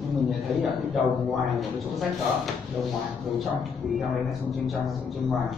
Nhưng mình thấy ở cái đầu ngoài của cái chỗ rách đó đầu ngoài đầu trong vì theo đấy là xuống trên trong xuống trên ngoài.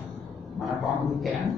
Mà nó có một cái kẽm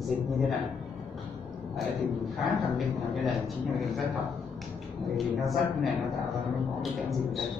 dịch như thế này. Đấy, thì mình khá khẳng định là cái này chính là cái rách thật. Bởi vì nó rách như này nó tạo ra nó có cái kẽm dịch ở đây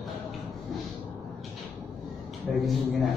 đây ví dụ như này.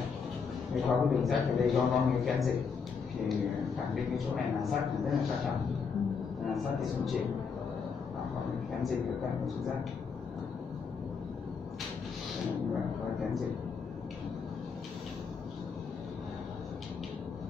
Đây có cái đường rách ở đây có có cái kẽm dịch thì khẳng định cái chỗ này là rách là rất là chắc chắn là rách thì đó, có cái kẽm dịch ở cạnh cái chỗ rách như vậy có kẽm dịch.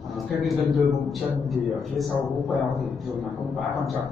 À, các cái gân cơ bụng chân thì ở phía sau hố queo thì thường là không quá quan trọng.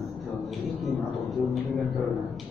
À, thường thì ít khi mà tổn thương những cái gân cơ này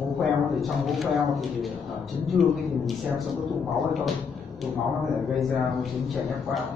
hố queo thì trong hố queo thì ở chấn thương thì mình xem xem có tụ máu hay không. Tụ máu nó có thể gây ra một chứng chèn ép queo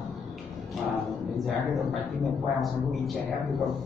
và đánh giá cái động mạch cái mạch queo xem có bị chèn ép hay không.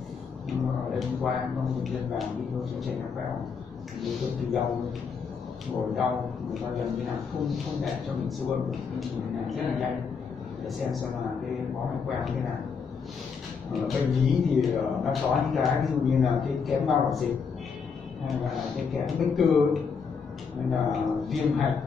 Nhưng mà ở đây hôm qua có một bệnh nhân vào bị vô chứng chèn ép queo đối tượng từ đau ngồi đau, người ta gần như là không không để cho mình siêu âm được. Mình làm rất là nhanh để xem xem là cái máu mạch queo như thế nào. Ờ, bệnh lý thì ờ, đã có những cái, ví dụ như là cái kém bao hoạt dịch hay là cái kẽm bích cơ hay là viêm hạch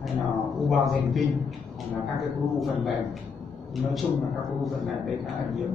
hay là u bao dành kinh hoặc là các cái khối u phần mềm nói chung là các khối u phần mềm đây khá là nhiều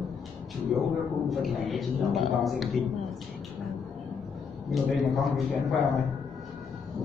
chủ yếu các khối u phần mềm đây chính là u bao dành kinh nhưng ở đây là có một cái kén queo này.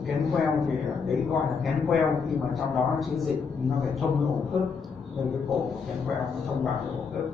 Kén queo thì đấy gọi là kén queo khi mà trong đó nó chứa dịch nó phải thông với ổ khớp. Đây cái cổ của kén queo nó thông vào cái ổ khớp.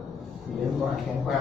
Thì đấy gọi là kén queo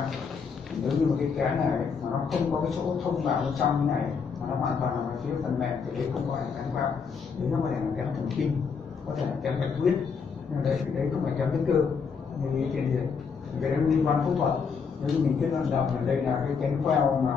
nếu như mà cái kén này mà nó không có cái chỗ thông vào bên trong như này mà nó hoàn toàn là phía phần mềm thì đấy không gọi là kén vào. Đấy nó có thể là kén thần kinh có thể là kén bạch huyết nhưng mà đấy đấy không phải kén vết cơ như ý kiến gì? Cái đấy liên quan phẫu thuật. Nếu như mình kết luận đầu là đây là cái kén queo mà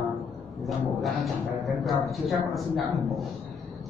người ta mổ ra nó chẳng phải là kén queo chưa chắc nó xứng đáng mình mổ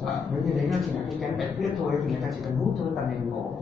à, nếu như đấy nó chỉ là cái kén bạch huyết thôi thì người ta chỉ cần hút thôi là mình mổ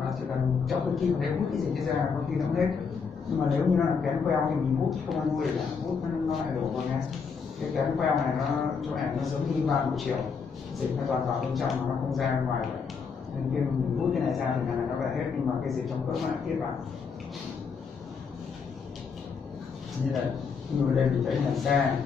à, chỉ cần trong cái kim đấy hút cái gì ra con kim nó hết nhưng mà nếu như nó là kén queo thì mình hút không ăn nuôi cả. Hút nó lại đổ vào nghe cái kén queo này nó chỗ này nó giống như ba một chiều. Dịch nó toàn vào bên trong mà nó không ra ngoài vậy. Nên khi mình hút cái này ra thì này nó về hết nhưng mà cái dịch trong cỡ lại tiết vào. Như là người đây mình thấy là da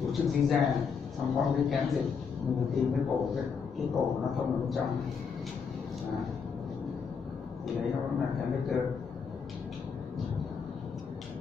tổ chức dưới da xong có cái kén dịch mình tìm cái cổ cái, cái cổ nó thông ở bên trong à. thì đấy nó cũng là kén vector. cơ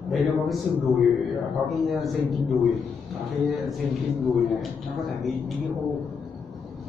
đây nó có cái xương đùi à, có cái à, dây kinh đùi và cái dây kinh đùi này nó có thể bị những cái u.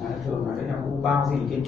À, thường là đấy là u bao dây kinh.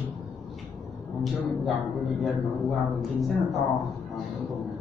Hôm trước mình gặp một bệnh nhân mà u bao dây kinh rất là to và cuối cùng là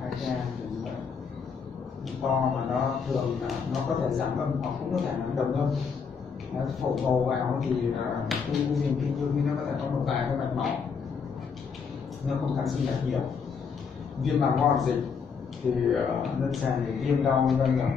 hai ca như vậy. To mà nó thường là nó có thể giảm âm hoặc cũng có thể là đồng âm. Nó phổ bầu vào thì là cái dây kinh đôi khi nó có thể có một vài cái mạch máu. Nó không canxi sinh đặc nhiều viêm màng ho dịch thì uh, lâm sàng thì viêm đau vân là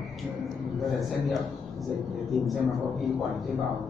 có thể xét nghiệm dịch để tìm xem là có vi khuẩn tế bào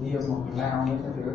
viêm hoặc lao hay các thứ.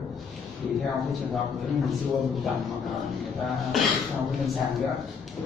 Thì theo cái trường hợp nếu mình siêu âm tầm hoặc là người ta theo cái lâm sàng nữa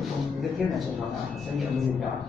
không nhất thiết là trường hợp nào xét nghiệm cái gì cả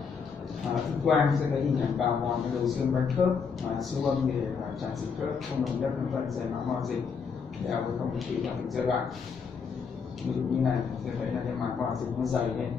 à, X quang sẽ thấy hình ảnh bào mòn cái đầu xương bánh khớp mà siêu âm thì là tràn dịch khớp không đồng nhất vân vân dày máu mòn dịch. Đều với không tùy vào từng giai đoạn ví dụ như này, thì thấy là cái màng quang dịch nó dày lên.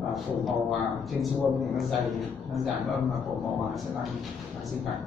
Và phổ màu vào trên siêu âm thì nó dày, nó giảm âm và phổ màu vào sẽ tăng tăng sinh cảnh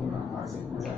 cái màng mòn dịch nó dày,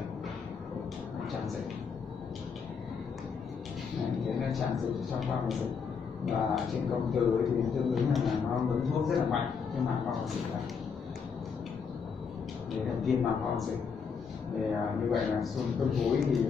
nó tràn dịch. Này thế nó tràn dịch trong quang dịch và trên công từ thì tương ứng là nó ngấm thuốc rất là mạnh, cái màng quang dịch này. Để làm tiên màng quang dịch. Thì à, như vậy là xương khớp gối thì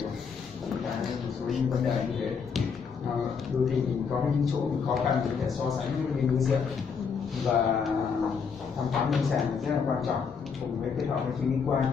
chúng một số những vấn đề như thế à, đôi khi mình có những chỗ mình khó khăn có phải so sánh với bên đối diện và thăm khám lâm sàng rất là quan trọng cùng với kết hợp với chuyên y quan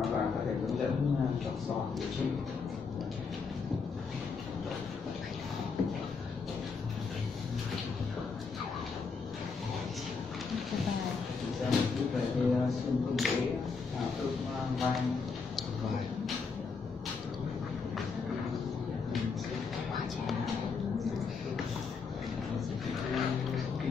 à, và có thể hướng dẫn chọn sò điều trị Bye một chút về xương khớp gối xương vai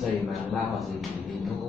giày mà ba hoặc gì thì nó có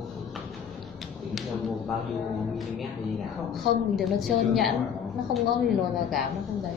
tính theo bao nhiêu mm như nào? Không, bình thường nó trơn nhẵn. Nó không có gì lồi vào cảm, nó không đấy.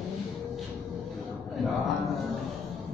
Đó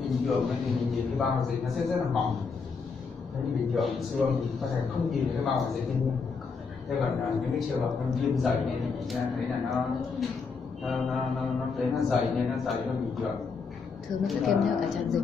bình thường thì mình nhìn cái bao dịch nó sẽ rất là mỏng. Thế thì bình thường siêu âm thì có thể không nhìn thấy cái bao dịch thiên nhiên thế còn à, những cái trường hợp nó viêm dày này thì mình sẽ thấy là nó nó nó nó, nó thấy nó dày nên nó dày hơn bình thường. Thường nó sẽ kèm theo cả tràn dịch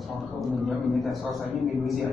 so không mình nhớ mình có thể so sánh với người đối diện.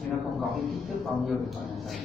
Chứ nó không có cái kích thước bao nhiêu thì gọi là dày.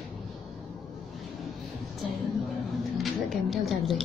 Thường sẽ kèm theo tràn dịch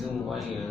Dương gọi là